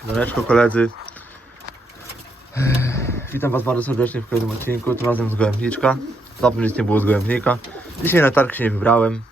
Siemaneczko koledzy. Witam was bardzo serdecznie w kolejnym odcinku, tym razem z Gołębniczka. Dawno nic nie było z Gołębnika. Dzisiaj na targ się nie wybrałem.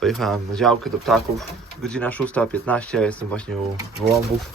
Pojechałem na działkę do ptaków. Godzina 6.15, ja jestem właśnie u gołąbów.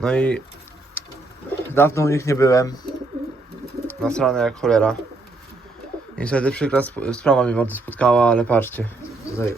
No i dawno u nich nie byłem. Nasrane jak cholera. Niestety przykra sp- sprawa mnie bardzo spotkała, ale patrzcie. Tutaj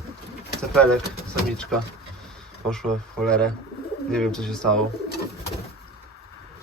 cepelek, samiczka poszły w cholerę. Nie wiem co się stało.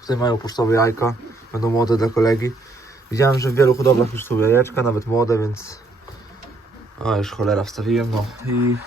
Tutaj mają pocztowe jajka. Będą młode dla kolegi. Widziałem, że w wielu hodowlach już są jajeczka, nawet młode, więc... O, już cholera wstawiłem, no. I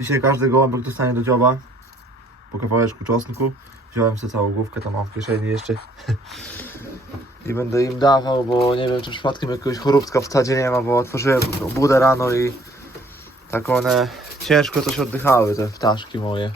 dzisiaj każdy gołąbek dostanie do dzioba po kawałeczku czosnku. Wziąłem sobie całą główkę, tam mam w kieszeni jeszcze. I będę im dawał, bo nie wiem, czy przypadkiem jakiegoś choróbska w stadzie nie ma, bo otworzyłem budę rano i tak one ciężko coś oddychały, te ptaszki moje.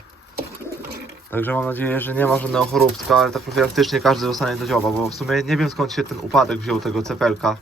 Także mam nadzieję, że nie ma żadnego choróbska, ale tak profilaktycznie każdy dostanie do dzioba, bo w sumie nie wiem skąd się ten upadek wziął tego cepelka.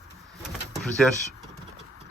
Przecież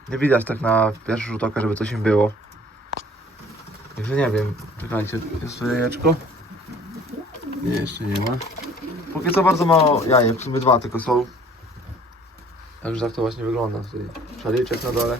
nie widać tak na pierwszy rzut oka, żeby coś im było. Także nie wiem, czekajcie, jest to jajeczko? Nie, jeszcze nie ma. Póki co bardzo mało jajek, w sumie dwa tylko są. Także tak to właśnie wygląda. Tutaj na dole.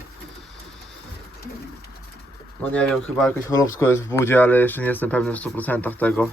No nie wiem, chyba jakieś choróbsko jest w budzie, ale jeszcze nie jestem pewny w 100% tego.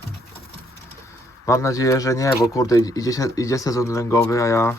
Mam nadzieję, że nie, bo kurde, idzie, idzie sezon lęgowy, a ja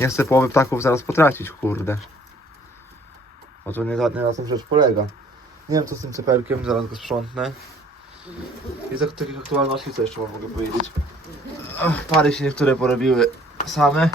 nie chcę połowy ptaków zaraz potracić, kurde. O to nie, nie na tym rzecz polega. Nie wiem co z tym cepelkiem, zaraz go sprzątnę. I z takich aktualności co jeszcze mogę powiedzieć. Pary się niektóre porobiły same,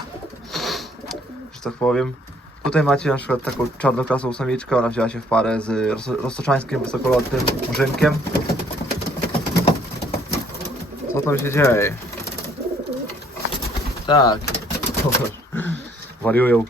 że tak powiem. Tutaj macie na przykład taką czarnoklasową samiczkę, ona wzięła się w parę z roztoczańskim wysokolotnym murzynkiem. Co tam się dzieje? Tak. Wariują.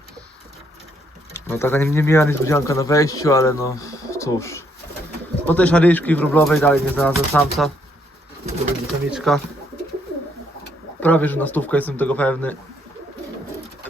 No taka nie, nie miała niespodzianka na wejściu, ale no cóż. Po tej szaliczki wróblowej dalej nie znalazłem samca. To będzie samiczka. Prawie, że na stówkę jestem tego pewny.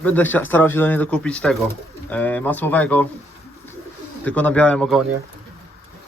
Będę starał się do niej dokupić tego e, masłowego, tylko na białym ogonie.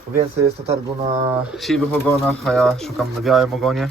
Więcej jest na targu na siwych ogonach, a ja szukam na białym ogonie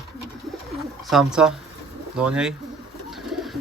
samca do niej.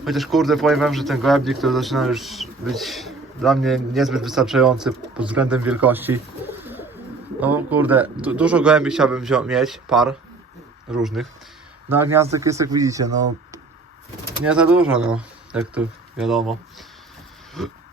Chociaż kurde, powiem wam, że ten gołębnik to zaczyna już być dla mnie niezbyt wystarczający pod względem wielkości. No kurde, du dużo gołębi chciałbym mieć, par różnych. No a gniazdek jest jak widzicie, no nie za dużo, no jak to wiadomo.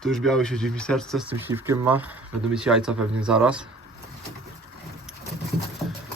Tu już biały siedzi w miseczce z tym śliwkiem ma. Będą mieć jajca pewnie zaraz.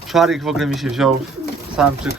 Szarik w ogóle mi się wziął, samczyk,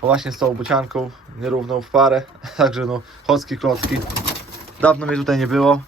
właśnie z tą bocianką, nierówną w parę. Także no, chocki, klocki. Dawno mnie tutaj nie było.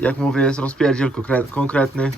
Jak mówię, jest rozpierdziel konkre- konkretny.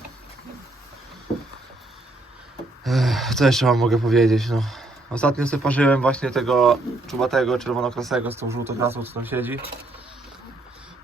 Ech, co jeszcze wam mogę powiedzieć, no. Ostatnio sobie parzyłem właśnie tego czubatego, czerwonokrasego z tą żółtą krasą, co tam siedzi.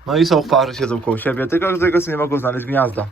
No i są w parze, siedzą koło siebie, tylko sobie nie mogą znaleźć gniazda.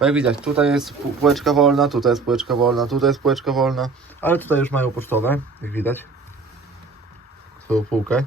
Bo jak widać, tutaj jest pół- półeczka wolna, tutaj jest półeczka wolna, tutaj jest półeczka wolna, ale tutaj już mają pocztowe, jak widać. Swoją półkę.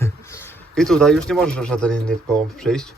I tutaj już nie może żaden inny gołąb przyjść,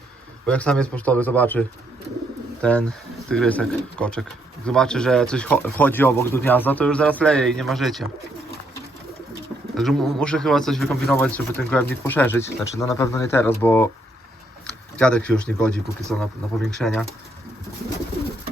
bo jak sam jest pocztowy, zobaczy ten tygrysek, koczek. Zobaczy, że coś cho- wchodzi obok do gniazda, to już zaraz leje i nie ma życia. Także mu- muszę chyba coś wykombinować, żeby ten gołębnik poszerzyć. Znaczy, no na pewno nie teraz, bo dziadek się już nie godzi póki co na, na powiększenia.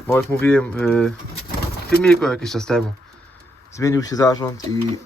Bo jak mówiłem yy, w filmiku jakiś czas temu, zmienił się zarząd i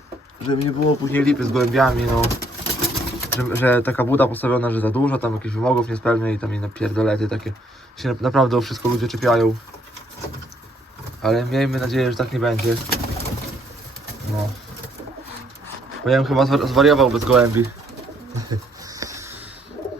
żeby nie było później lipy z gołębiami, no że, że taka buda postawiona, że za dużo, tam jakichś wymogów nie spełnia i tam i napierdolety takie się na- naprawdę o wszystko ludzie czepiają. Ale miejmy nadzieję, że tak nie będzie. No. Bo ja bym chyba zwar- zwariował bez gołębi.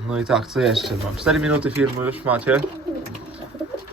No i tak, co jeszcze? No, 4 minuty filmu już macie.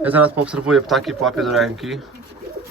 Ja zaraz poobserwuję ptaki, połapię do ręki.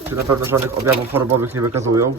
Czy na pewno żadnych objawów chorobowych nie wykazują.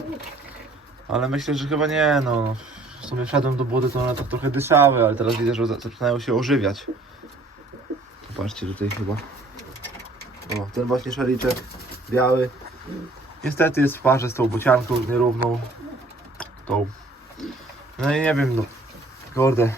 Ale myślę, że chyba nie, no. W sumie wszedłem do budy, to one tak trochę dysały, ale teraz widzę, że za- zaczynają się ożywiać. Popatrzcie tutaj chyba. O, ten właśnie szaliczek, biały. Niestety jest w parze z tą bocianką nierówną. Tą. No i nie wiem, no. Kurde.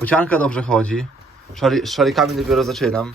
Bocianka dobrze chodzi. Szali, z szalikami dopiero zaczynam.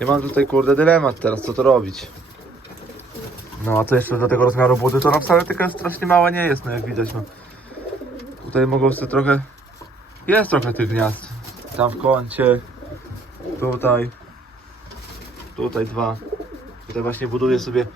Ja mam tutaj kurde dylemat teraz, co to robić. No a to jeszcze do tego rozmiaru budy, to ona wcale taka strasznie mała nie jest, no jak widać, no. Tutaj mogą sobie trochę, jest trochę tych gniazd. Tam w kącie, tutaj, tutaj dwa. Tutaj właśnie buduje sobie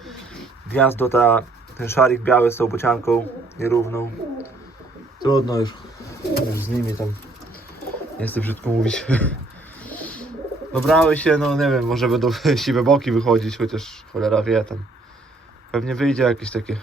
gniazdo ta, ten szarik biały z tą bocianką nierówną. Trudno już z nimi tam, nie chcę brzydko mówić. Dobrały się, no nie wiem, może będą siwe boki wychodzić, chociaż cholera wie tam. Pewnie wyjdzie jakieś takie.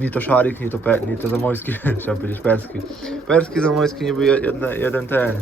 Ni to szarik, ni to, pe, ni to zamojski, chciałem powiedzieć perski. Perski, zamojski niby je- jedne, jeden ten,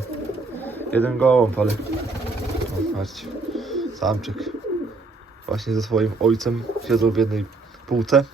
jeden gołąb, ale... O, patrzcie, samczyk. Właśnie ze swoim ojcem siedzą w jednej półce.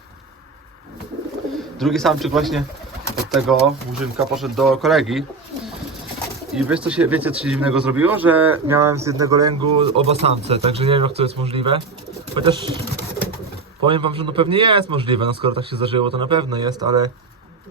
Drugi samczyk właśnie od tego murzynka poszedł do kolegi. I wiesz co się, wiecie co się dziwnego zrobiło? Że miałem z jednego lęgu oba samce, także nie wiem jak to jest możliwe. Chociaż powiem wam, że no pewnie jest możliwe, no skoro tak się zdarzyło to na pewno jest, ale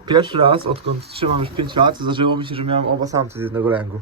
pierwszy raz odkąd trzymam już 5 lat zdarzyło mi się, że miałem oba samce z jednego lęgu.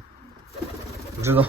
Także no...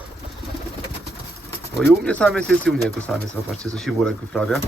Bo i u mnie samiec jest i u niego samiec, zobaczcie co siwulek wyprawia.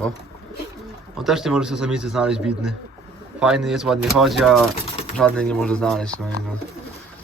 O. On też nie może sobie samicy znaleźć, bidny. Fajny jest, ładnie chodzi, a żadnej nie może znaleźć, no i no.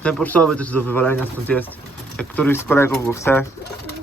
Ten pocztowy też do wywalenia stąd jest. Jak któryś z kolegów go chce,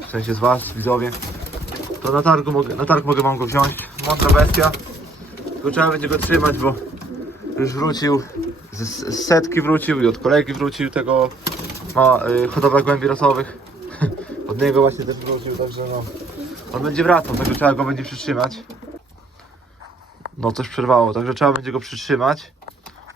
w sensie z was, widzowie, to na targu mogę, na targ mogę wam go wziąć. Mądra bestia. Tylko trzeba będzie go trzymać, bo już wrócił, z, z setki wrócił i od kolegi wrócił tego ma y, hodowla głębi rasowych. Od niego właśnie też wrócił, także no. On będzie wracał, także trzeba go będzie przytrzymać. No coś przerwało, także trzeba będzie go przytrzymać.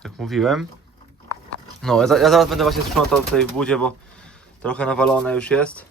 Jak mówiłem. No, ja, ja zaraz będę właśnie sprzątał tutaj w budzie, bo trochę nawalone już jest.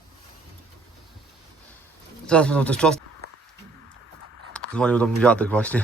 Zaraz będą też czosnki. Dzwonił do mnie dziadek właśnie,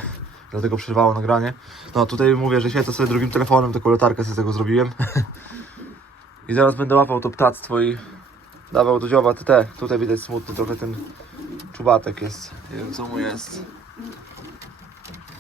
dlatego przerwało nagranie. No tutaj mówię, że świecę sobie drugim telefonem, taką latarkę sobie z tego zrobiłem. I zaraz będę łapał to ptactwo i dawał do dzioba te, te. Tutaj widać smutny trochę ten czubatek jest. Wiem co mu jest.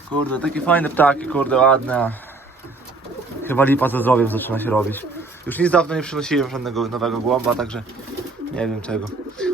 Kurde, takie fajne ptaki, kurde, ładne. Chyba lipa ze zdrowiem zaczyna się robić. Już nic dawno nie przynosiłem żadnego nowego głąba, także nie wiem czego.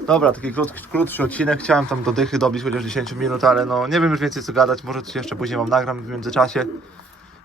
Dobra, taki krótki, krótszy odcinek. Chciałem tam do dychy dobić chociaż 10 minut, ale no nie wiem już więcej co gadać. Może coś jeszcze później wam nagram w międzyczasie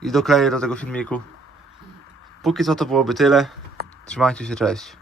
i dokleję do tego filmiku. Póki co to byłoby tyle. Trzymajcie się, cześć.